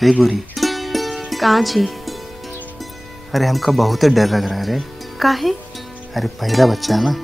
हे गोरी। कहाँ जी? अरे हमका बहुत डर लग रहा है रे। काहे? अरे पहला बच्चा है ना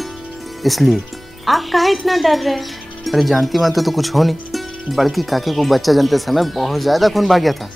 इसलिए। आप काहे इतना डर रहे हैं? अरे जानती मानते तो कुछ हो नहीं। बड़की काकी को बच्चा जनते समय बहुत ज़्यादा खून भाग गया था।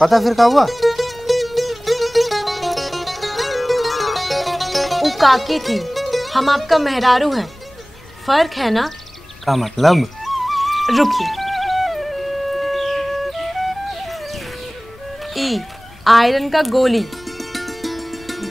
पता फिर क्या हुआ? वो काकी थी। हम आपका मेहरारू हैं। फ़र्क है ना? का मतलब? रुकिए। ई आयरन का गोली।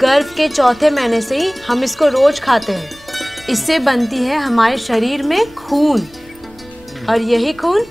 गर्भ के चौथे महीने से ही हम इसको रोज खाते हैं। इससे बनती है हमारे शरीर में खून। और यही खून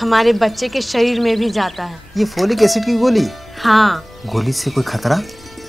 हमारे बच्चे के शरीर में भी जाता है। ये फोलिक एसिड की गोली? हाँ। गोली से कोई खतरा?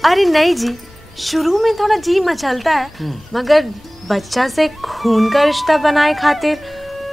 अरे नहीं जी शुरू में थोड़ा जी मचलता है मगर बच्चा से खून का रिश्ता बनाए खातिर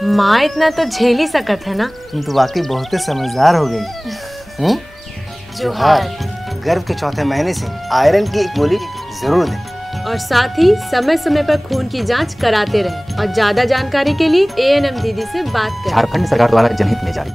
माँ इतना तो झेल ही सकत है ना। तुम तो वाकई बहुत ही समझदार हो गई। हम्म? जोहार। गर्भ के चौथे महीने से आयरन की एक गोली ज़रूर दें। और साथ ही समय समय पर खून की जाँच कराते रहें। और ज़्यादा जानकारी के लिए एएनएम दीदी से बात करें। झारखंड सरकार द्वारा जनहित में जारी।